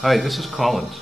Hi, this is Collins.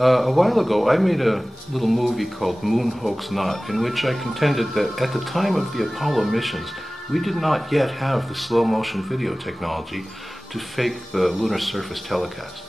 Uh, a while ago, I made a little movie called Moon Hoax Not, in which I contended that at the time of the Apollo missions, we did not yet have the slow motion video technology to fake the lunar surface telecasts.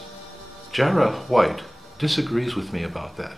Jarrah White disagrees with me about that,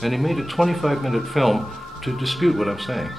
and he made a 25 minute film to dispute what I'm saying.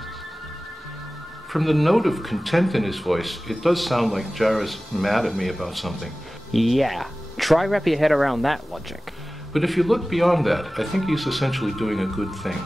From the note of contempt in his voice, it does sound like Jarrah's mad at me about something. Yeah, try wrap your head around that logic. But if you look beyond that, I think he's essentially doing a good thing.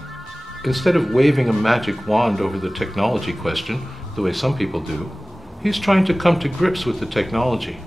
Instead of waving a magic wand over the technology question, the way some people do, he's trying to come to grips with the technology.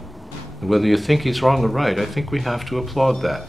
And whether you think he's wrong or right, I think we have to applaud that.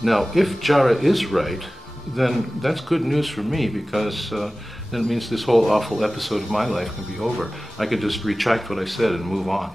Now, if Jarrah is right, then that's good news for me because uh, then it means this whole awful episode of my life can be over. I could just retract what I said and move on.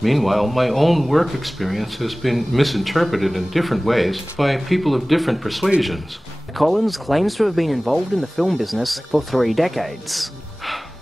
Meanwhile, my own work experience has been misinterpreted in different ways by people of different persuasions. Collins claims to have been involved in the film business for three decades.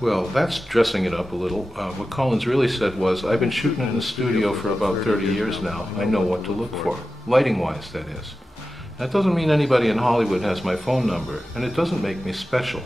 Well, that's dressing it up a little. Uh, what Collins really said was, I've been shooting in the studio for about 30 years now. I know what to look for. Lighting wise, that is. That doesn't mean anybody in Hollywood has my phone number, and it doesn't make me special.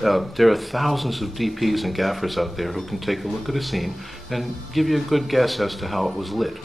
Uh, there are thousands of DPs and gaffers out there who can take a look at a scene and give you a good guess as to how it was lit.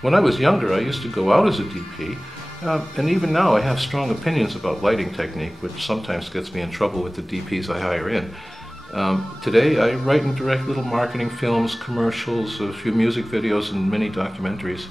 When I was younger, I used to go out as a DP, uh, and even now I have strong opinions about lighting technique, which sometimes gets me in trouble with the DPs I hire in. Um, today, I write and direct little marketing films, commercials, a few music videos, and many documentaries.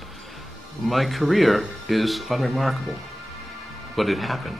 My career is unremarkable, but it happened.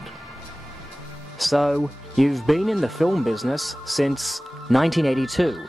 So, you've been in the film business since 1982.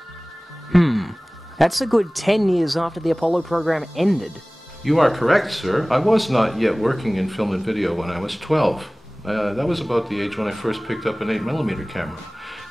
Hmm, that's a good 10 years after the Apollo program ended. You are correct, sir. I was not yet working in film and video when I was 12. Uh, that was about the age when I first picked up an 8mm camera.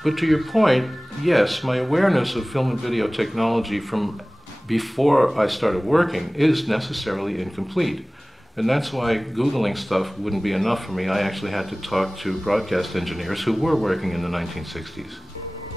But to your point, yes, my awareness of film and video technology from before I started working is necessarily incomplete. And that's why Googling stuff wouldn't be enough for me. I actually had to talk to broadcast engineers who were working in the 1960s.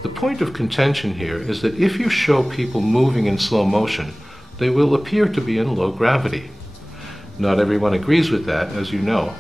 The point of contention here is that if you show people moving in slow motion, they will appear to be in low gravity. Not everyone agrees with that, as you know,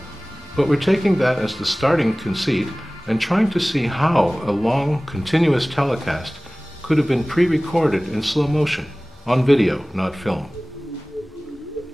but we're taking that as the starting conceit and trying to see how a long, continuous telecast could have been pre-recorded in slow motion, on video, not film.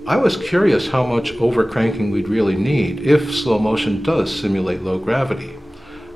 I was curious how much overcranking we'd really need if slow motion does simulate low gravity.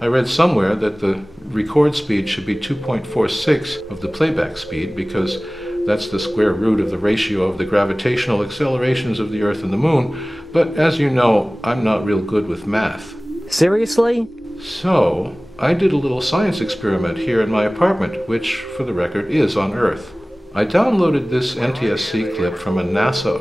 I read somewhere that the record speed should be 2.46 of the playback speed because that's the square root of the ratio of the gravitational accelerations of the Earth and the Moon, but as you know, I'm not real good with math. Seriously? So, I did a little science experiment here in my apartment, which, for the record, is on Earth. I downloaded this NTSC clip from a NASA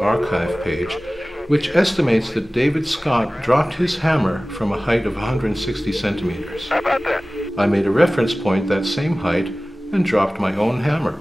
archive page, which estimates that David Scott dropped his hammer from a height of 160 centimeters. How about that? I made a reference point that same height and dropped my own hammer.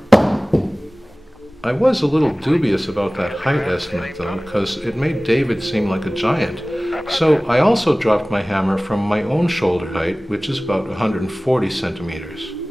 I was a little dubious about that height estimate though, because it made David seem like a giant. So I also dropped my hammer from my own shoulder height, which is about 140 centimeters.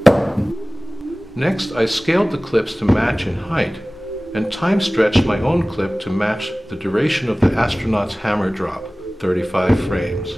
Next, I scaled the clips to match in height, and time stretched my own clip to match the duration of the astronaut's hammer drop, 35 frames.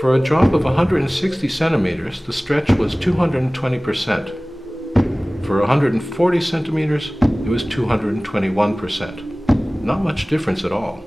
For a drop of 160 centimeters, the stretch was 220%. For 140 centimeters, it was 221%. Not much difference at all.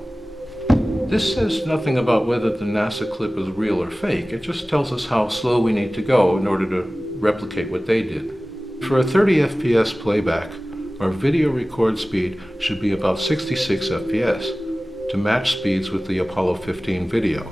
This says nothing about whether the NASA clip is real or fake. It just tells us how slow we need to go in order to replicate what they did. For a 30 FPS playback, our video record speed should be about 66 FPS to match speeds with the Apollo 15 video.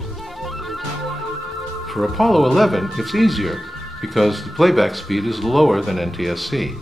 For Apollo 11, it's easier because the playback speed is lower than NTSC,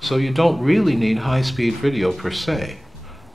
so you don't really need high-speed video per se.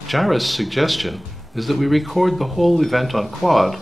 Jarrah's suggestion is that we record the whole event on quad,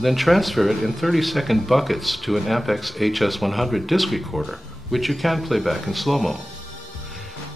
then transfer it in 30-second buckets to an Ampex HS100 disc recorder, which you can play back in slow-mo.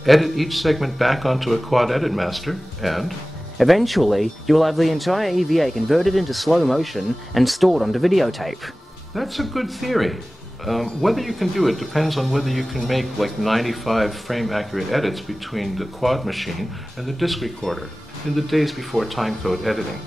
Edit each segment back onto a quad edit master, and Eventually, you will have the entire EVA converted into slow motion and stored onto videotape. that's a good theory. Um, whether you can do it depends on whether you can make like 95 frame accurate edits between the quad machine and the disc recorder in the days before timecode editing.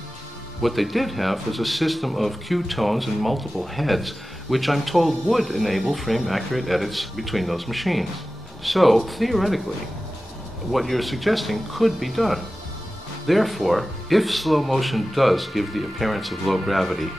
What they did have was a system of cue tones and multiple heads, which I'm told would enable frame accurate edits between those machines. So, theoretically, what you're suggesting could be done. Therefore, if slow motion does give the appearance of low gravity,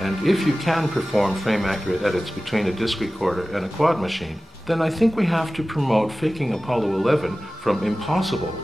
and if you can perform frame accurate edits between a disc recorder and a quad machine, then I think we have to promote faking Apollo 11 from impossible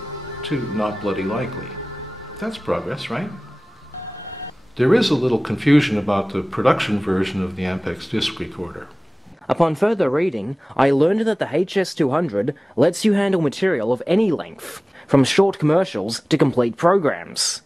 to not bloody likely. That's progress, right? There is a little confusion about the production version of the Ampex disc recorder. Upon further reading, I learned that the HS200 lets you handle material of any length, from short commercials to complete programs.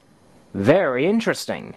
Very interesting.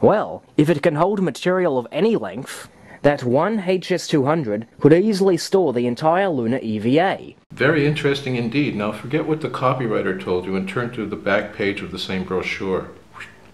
Well, if it can hold material of any length, that one HS200 could easily store the entire lunar EVA. Very interesting indeed. Now forget what the copywriter told you and turn to the back page of the same brochure.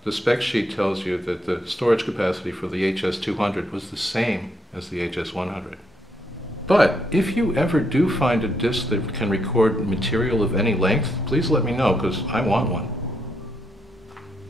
The spec sheet tells you that the storage capacity for the HS200 was the same as the HS100. But if you ever do find a disk that can record material of any length, please let me know because I want one.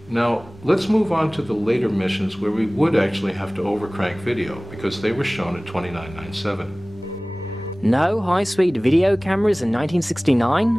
Now, let's move on to the later missions where we would actually have to overcrank video because they were shown at 2997. No high-speed video cameras in 1969?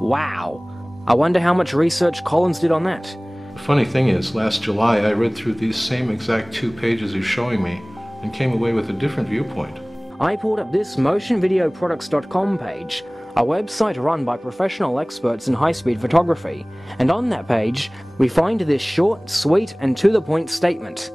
Wow. I wonder how much research Collins did on that. Funny thing is, last July I read through these same exact two pages he's showing me and came away with a different viewpoint. I pulled up this motionvideoproducts.com page, a website run by professional experts in high-speed photography, and on that page we find this short, sweet and to-the-point statement.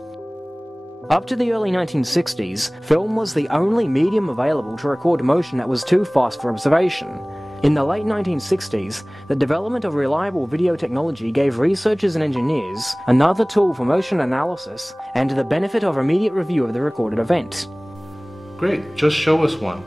Up to the early 1960s, film was the only medium available to record motion that was too fast for observation, in the late 1960s, the development of reliable video technology gave researchers and engineers another tool for motion analysis and the benefit of immediate review of the recorded event. Great, just show us one.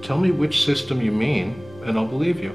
Tell me which system you mean, and I'll believe you.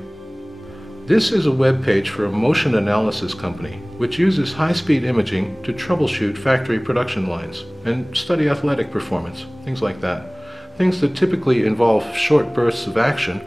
This is a web page for a motion analysis company which uses high-speed imaging to troubleshoot factory production lines and study athletic performance, things like that. Things that typically involve short bursts of action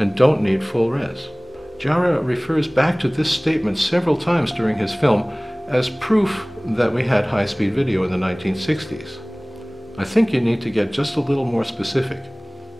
and don't need full res. Jarrah refers back to this statement several times during his film as proof that we had high-speed video in the 1960s. I think you need to get just a little more specific,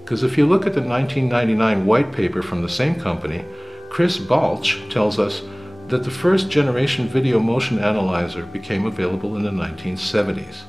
because if you look at the 1999 white paper from the same company, Chris Balch tells us that the first generation video motion analyzer became available in the 1970s.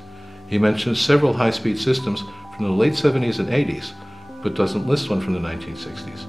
He mentions several high-speed systems from the late 70s and 80s, but doesn't list one from the 1960s.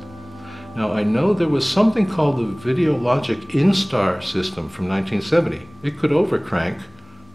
Now, I know there was something called the Videologic Instar system from 1970. It could overcrank,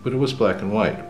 but it was black and white.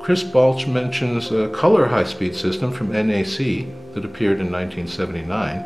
Chris Balch mentions a color high-speed system from NAC that appeared in 1979.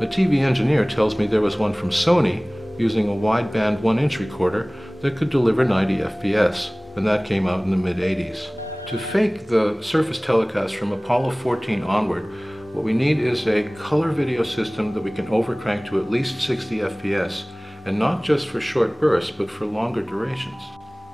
A TV engineer tells me there was one from Sony using a wideband 1-inch recorder that could deliver 90 FPS, and that came out in the mid-80s. To fake the surface telecast from Apollo 14 onward, what we need is a color video system that we can overcrank to at least 60 FPS, and not just for short bursts, but for longer durations.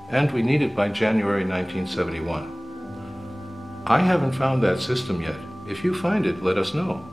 And we need it by January 1971. I haven't found that system yet. If you find it, let us know.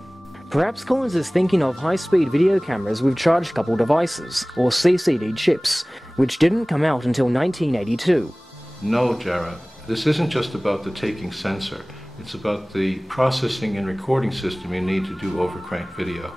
Perhaps Collins is thinking of high-speed video cameras with charge-coupled devices, or CCD chips, which didn't come out until 1982. No, Jarrah. This isn't just about the taking sensor. It's about the processing and recording system you need to do overcrank video.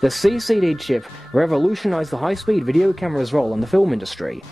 The CCD chip revolutionized the high-speed video camera's role in the film industry.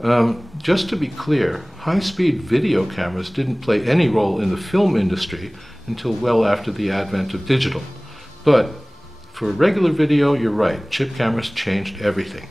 Um, just to be clear, high-speed video cameras didn't play any role in the film industry until well after the advent of digital. But for regular video, you're right, chip cameras changed everything.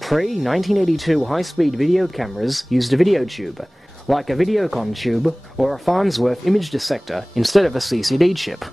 Pre-1982 high-speed video cameras used a video tube, like a Vidicon tube or a Farnsworth image dissector instead of a CCD chip.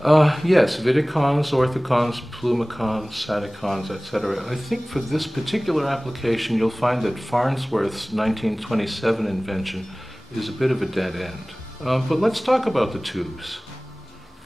Uh, yes, Vidicons, Orthicons, Plumbicons, Saticons, etc. I think for this particular application you'll find that Farnsworth's 1927 invention is a bit of a dead end. Uh, but let's talk about the tubes.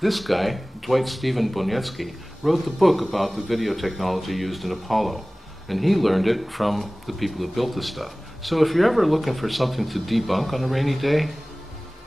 This guy, Dwight Steven-Boniecki, wrote the book about the video technology used in Apollo, and he learned it from the people who built this stuff. So if you're ever looking for something to debunk on a rainy day,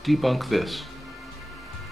debunk this.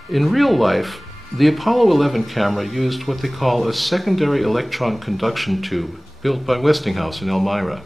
In real life, the Apollo 11 camera used what they call a secondary electron conduction tube built by Westinghouse in Elmira.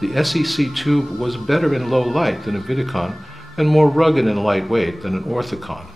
The SEC tube was better in low light than a Vidicon and more rugged and lightweight than an Orthicon.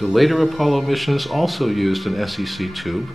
The later Apollo missions also used an SEC tube,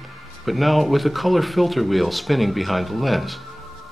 but now with a color filter wheel spinning behind the lens,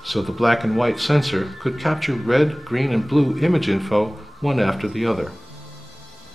so the black and white sensor could capture red, green, and blue image info one after the other.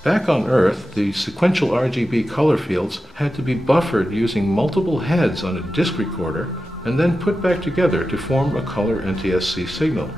Back on Earth, the sequential RGB color fields had to be buffered using multiple heads on a disc recorder and then put back together to form a color NTSC signal.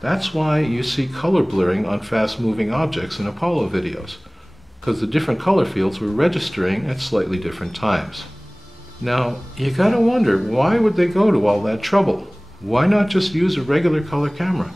That's why you see color blurring on fast-moving objects in Apollo videos, because the different color fields were registering at slightly different times. Now, you gotta wonder, why would they go to all that trouble? Why not just use a regular color camera?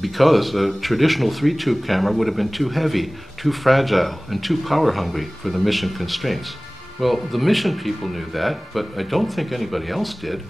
because a traditional three-tube camera would have been too heavy, too fragile, and too power-hungry for the mission constraints. Well, the mission people knew that, but I don't think anybody else did.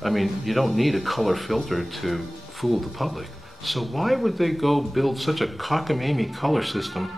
I mean, you don't need a color filter to fool the public. So why would they go build such a cockamamie color system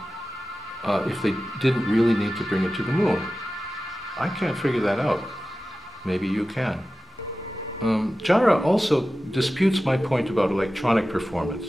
uh, if they didn't really need to bring it to the moon? I can't figure that out. Maybe you can. Um, Jarrah also disputes my point about electronic performance.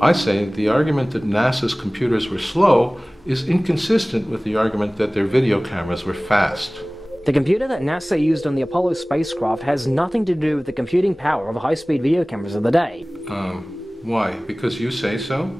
I say the argument that NASA's computers were slow is inconsistent with the argument that their video cameras were fast. The computer that NASA used on the Apollo spacecraft has nothing to do with the computing power of high-speed video cameras of the day. Um, why? Because you say so?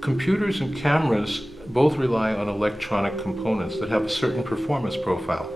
Computers and cameras both rely on electronic components that have a certain performance profile.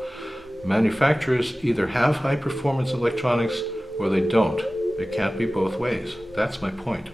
Manufacturers either have high performance electronics or they don't. It can't be both ways. That's my point.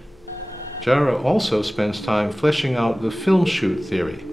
Jarrah also spends time fleshing out the film shoot theory,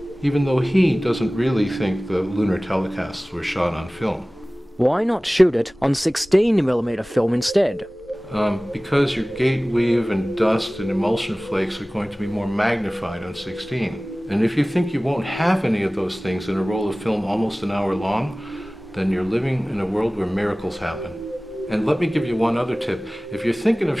even though he doesn't really think the lunar telecasts were shot on film. Why not shoot it on 16mm film instead? Um, because your gate weave and dust and emulsion flakes are going to be more magnified on 16. And if you think you won't have any of those things in a roll of film almost an hour long, then you're living in a world where miracles happen. And let me give you one other tip. If you're thinking of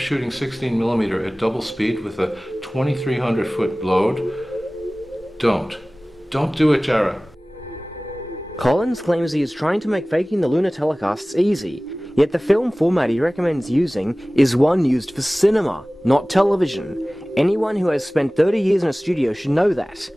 shooting 16 millimeter at double speed with a 2300 foot load, don't. Don't do it, Jarrah. Collins claims he is trying to make faking the lunar telecasts easy, yet the film format he recommends using is one used for cinema, not television. Anyone who has spent 30 years in a studio should know that.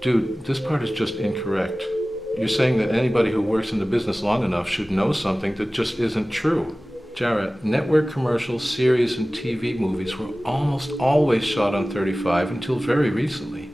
Dude, this part is just incorrect. You're saying that anybody who works in the business long enough should know something that just isn't true. Jarrah, network commercials, series, and TV movies were almost always shot on 35 until very recently.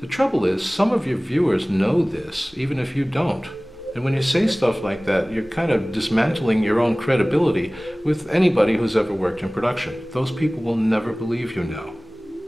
The trouble is, some of your viewers know this, even if you don't. And when you say stuff like that, you're kind of dismantling your own credibility with anybody who's ever worked in production. Those people will never believe you now.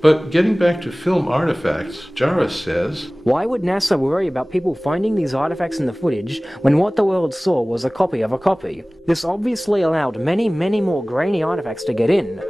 But getting back to film artifacts, Jarrah says Why would NASA worry about people finding these artifacts in the footage when what the world saw was a copy of a copy? This obviously allowed many, many more grainy artifacts to get in,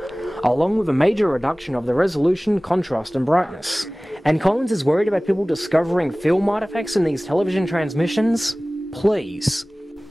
along with a major reduction of the resolution, contrast, and brightness. And Collins is worried about people discovering film artifacts in these television transmissions? Please.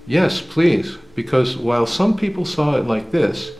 Yes, please, because while some people saw it like this,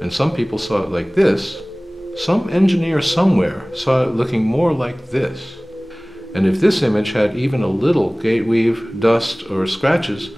and some people saw it like this, some engineer somewhere saw it looking more like this. And if this image had even a little gate weave, dust, or scratches,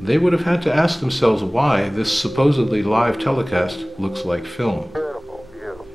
they would have had to ask themselves why this supposedly live telecast looks like film.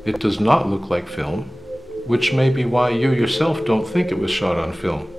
It does not look like film, which may be why you yourself don't think it was shot on film.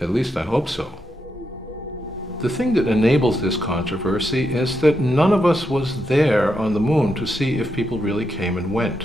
At least I hope so. The thing that enables this controversy is that none of us was there on the moon to see if people really came and went.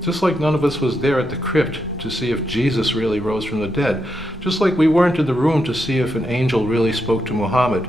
Just like none of us was there at the crypt to see if Jesus really rose from the dead. Just like we weren't in the room to see if an angel really spoke to Muhammad.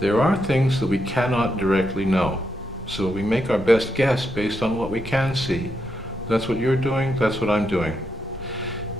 There are things that we cannot directly know. So we make our best guess based on what we can see. That's what you're doing, that's what I'm doing.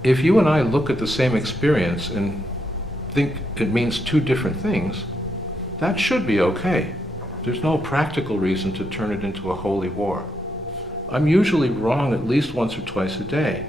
If you and I look at the same experience and think it means two different things, that should be okay. There's no practical reason to turn it into a holy war. I'm usually wrong at least once or twice a day.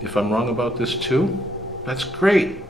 If I'm wrong about this too, that's great.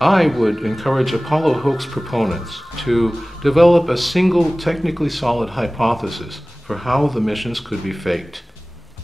I would encourage Apollo hoax proponents to develop a single technically solid hypothesis for how the missions could be faked.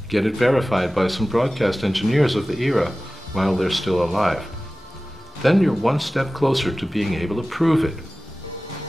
Get it verified by some broadcast engineers of the era while they're still alive then you're one step closer to being able to prove it.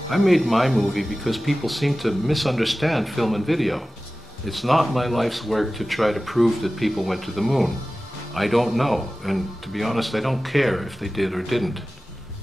I made my movie because people seem to misunderstand film and video. It's not my life's work to try to prove that people went to the moon. I don't know, and to be honest, I don't care if they did or didn't.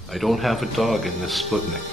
I don't have a dog in this Sputnik.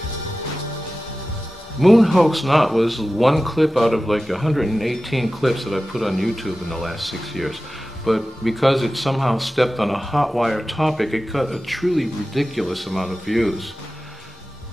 Moon Hoax Not was one clip out of like 118 clips that I put on YouTube in the last six years. But because it somehow stepped on a hot wire topic, it got a truly ridiculous amount of views.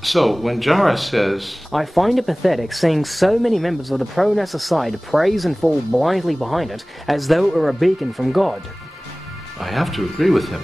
So, when Jarrah says, I find it pathetic seeing so many members of the pro NASA side praise and fall blindly behind it as though it were a beacon from God. I have to agree with him.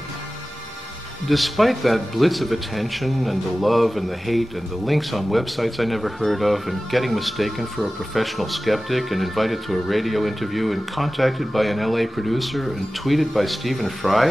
Despite that blitz of attention and the love and the hate and the links on websites I never heard of and getting mistaken for a professional skeptic and invited to a radio interview and contacted by an LA producer and tweeted by Stephen Fry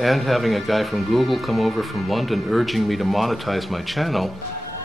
and having a guy from Google come over from London urging me to monetize my channel,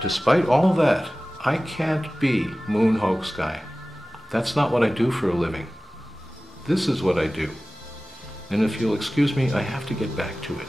despite all that, I can't be Moon Hoax Guy. That's not what I do for a living. This is what I do. And if you'll excuse me, I have to get back to it.